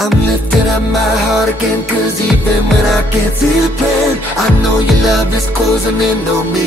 I'm lifting up my heart again Cause even when I can't see the plan I know your love is closing in on me.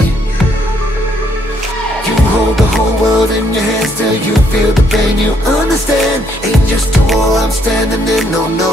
You hold the whole world in your hands Till you feel the pain, you understand. Ain't just a wall I'm standing in, no, no.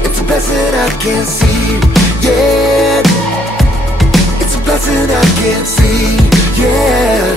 It's a blessing I can't see, yeah. It's a blessing I can't see, yeah.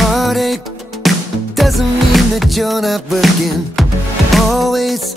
Heartache doesn't mean that you're not working. Always,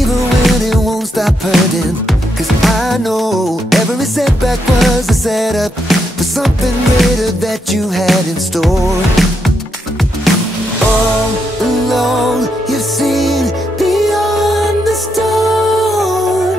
even when it won't stop hurting. Cause I know every setback was a setup For something greater that you had in store. All along you've seen beyond the storm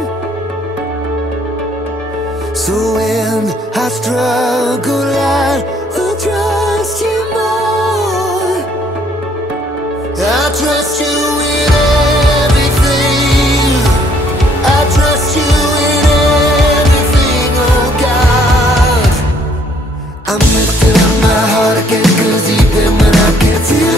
So when I struggle I will trust you trust you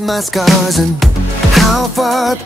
my scars And how far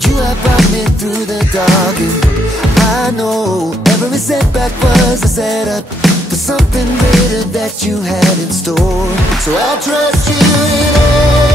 you have brought me through the dark. And I know every setback was a setup For something greater that you had in store. So I trust you in everything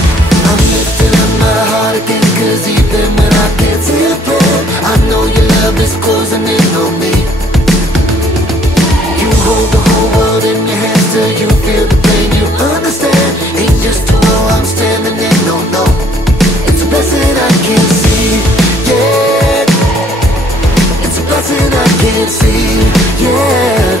can't see, yeah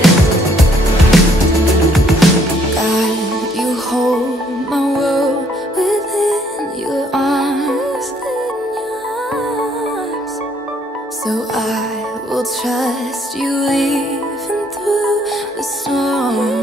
God, you hold my world within your arms. So I will trust you even through the storm.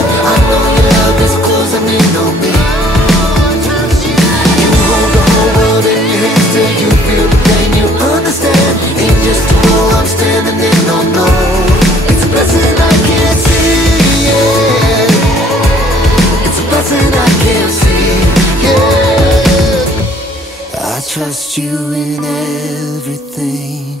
Trust you in everything.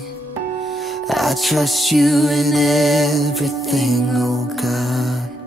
I trust you in everything, oh God.